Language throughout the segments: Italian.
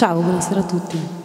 Ciao, buonasera a tutti.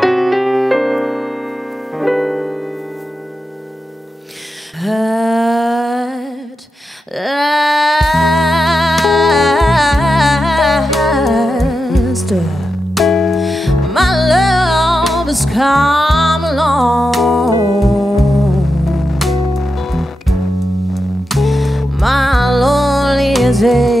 easy.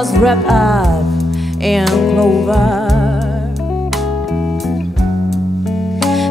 Was wrapped up in clover.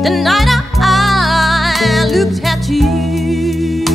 The night I looked at you,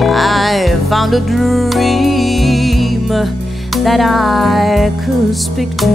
I found a dream that I could speak to.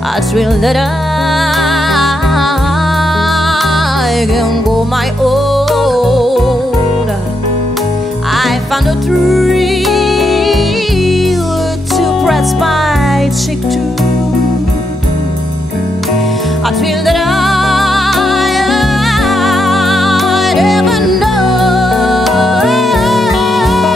I dreamed that I can go my own. I found a thrill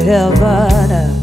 heaven.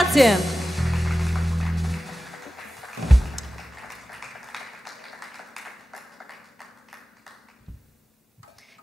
Grazie.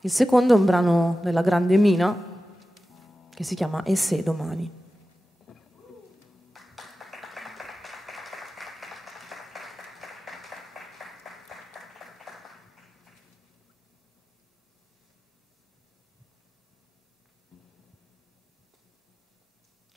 Il secondo è un brano della grande Mina che si chiama E se domani.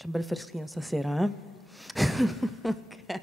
C'è un bel freschino stasera, eh? ok.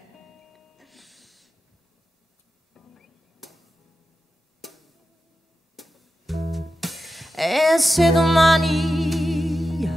E se domani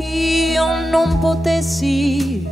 io non potessi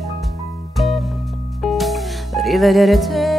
rivedere te.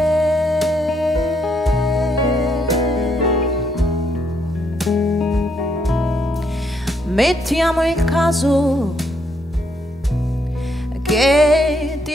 Mettiamo il caso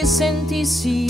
ti sentissi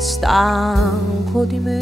stanco di me.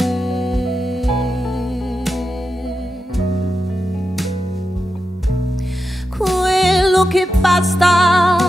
Quello che basta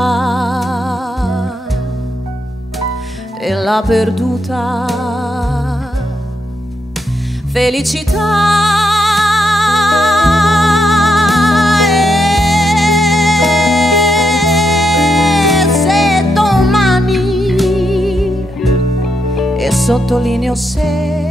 l'ombra della perduta felicità. Sottolineo se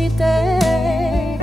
perdessi te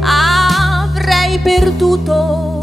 avrei perduto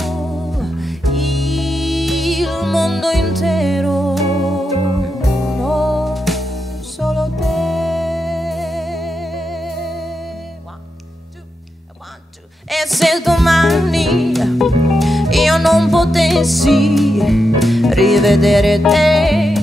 il mondo intero non solo te One, two, one, two. e se domani io non potessi rivedere te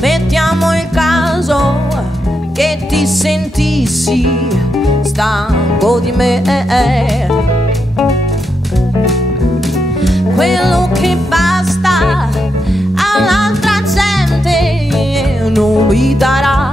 mettiamo ti sentissi stanco di me. Quello che basta all'altra gente non mi darà.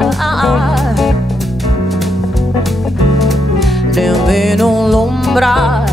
Nemmeno l'ombra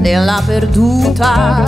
della perduta.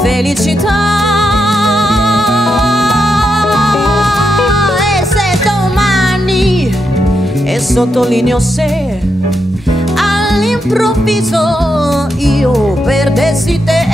Felicità. E sottolineo se, all'improvviso io perdessi te,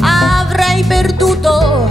avrei perduto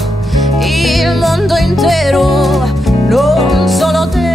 il mondo intero, non solo te.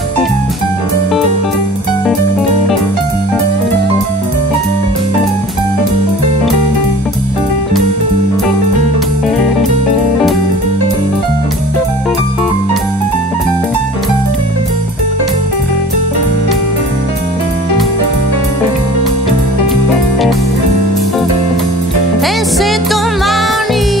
E se domani,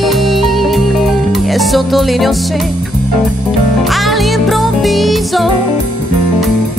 e sottolineo se, all'improvviso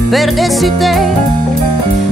perdessi te,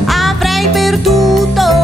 avrei perduto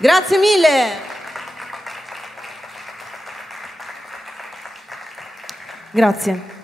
Grazie mille. Grazie.